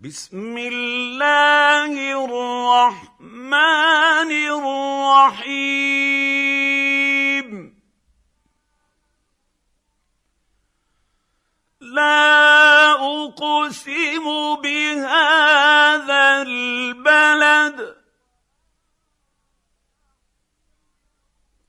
بسم الله الرحمن الرحيم. لا أقسم بهذا البلد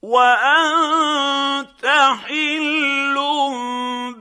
وأنت حل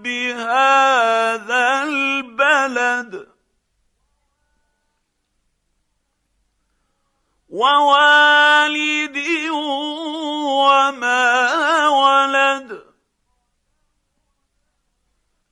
بهذا البلد. ووالد وما ولد.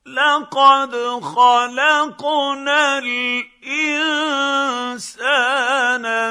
لقد خلقنا الإنسان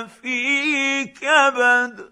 في كبد.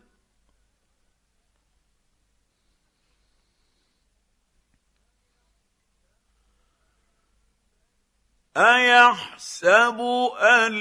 ايحسب ان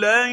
لن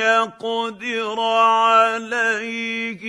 يقدر عليه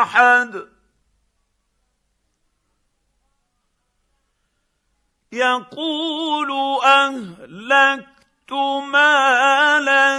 احد يقول اهلكت مالا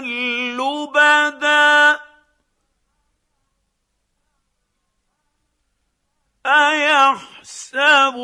ايحسب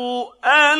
أن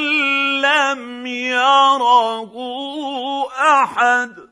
لم يره أحد.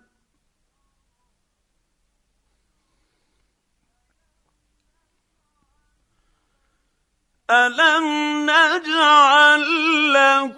ألم نجعل له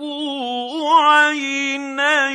عينين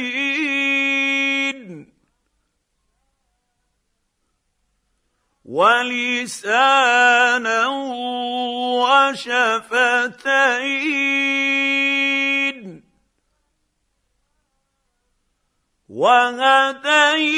ولسانا وشفتين. وهديناه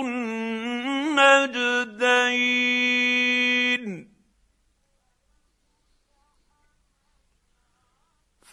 النجدين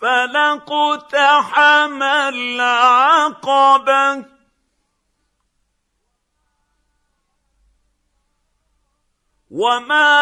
فلاقتحم العقبة وما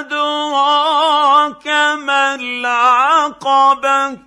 ادراك ما العقبه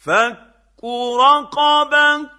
فك رقبه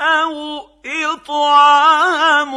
أو اطعام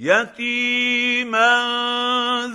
يتيما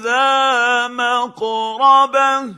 ذا مقربه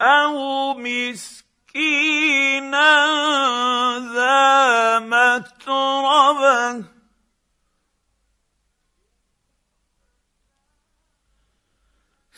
أو مسكينا ذا متربه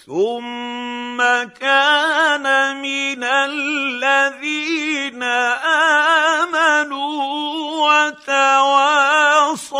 ثم كان من الذين آمنوا وتواصوا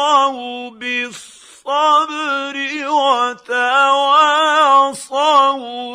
بالصبر وتواصوا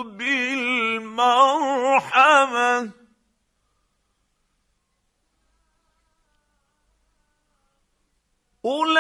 بالمرحمة. اولئك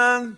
الميمنه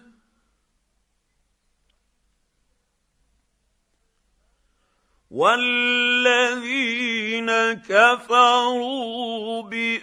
والذين كفروا باياتنا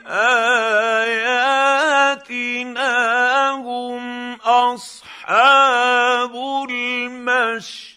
هم اصحاب المشامه.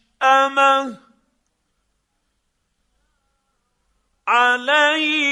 عليهم